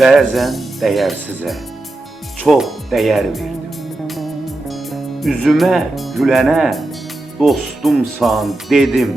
Bəzən dəyərsizə çox dəyər verdim. Üzümə, gülənə dostumsan dedim.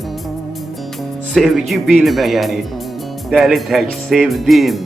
Sevgi bilməyəni dəli tək sevdim.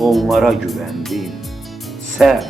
Onlara güvəndim. Səhv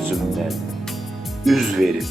özümdən. Üz verib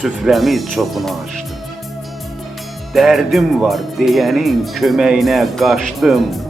süfrəmi çoxuna açdım. Dərdim var deyənin köməyinə qaçdım.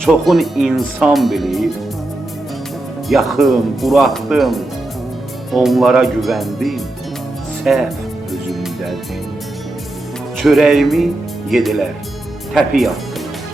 Çoxun insan bilib yaxın buraxdım. Onlara güvəndim. Səhv özümdədir. Çörəyimi yedilər, təpi atdılar.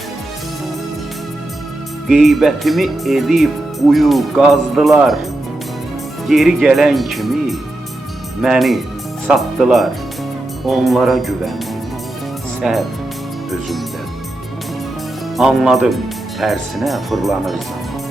Qeybətimi edib quyu qazdılar. Geri gələn kimi məni satdılar. Onlara güvəndim. Səhv özümdədir. Anladım tərsinə fırlanır zaman.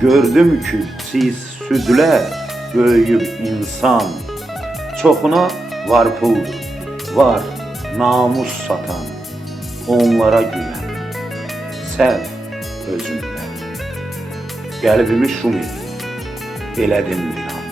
Gördüm ki siz südlə böyüyüb insan. Çoxuna var puldur, var namus satan. Onlara güvən. Səhv özümdədir. Qəlbimi şum et, elədim viran.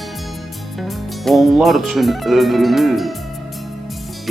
Onlar üçün ömrümü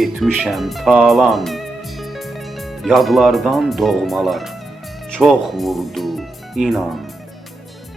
etmişəm talan. Yadlardan doğmalar çox vurdu, inan.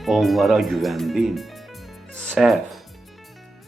Onlara güvəndim, səhv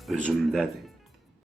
özümdədir.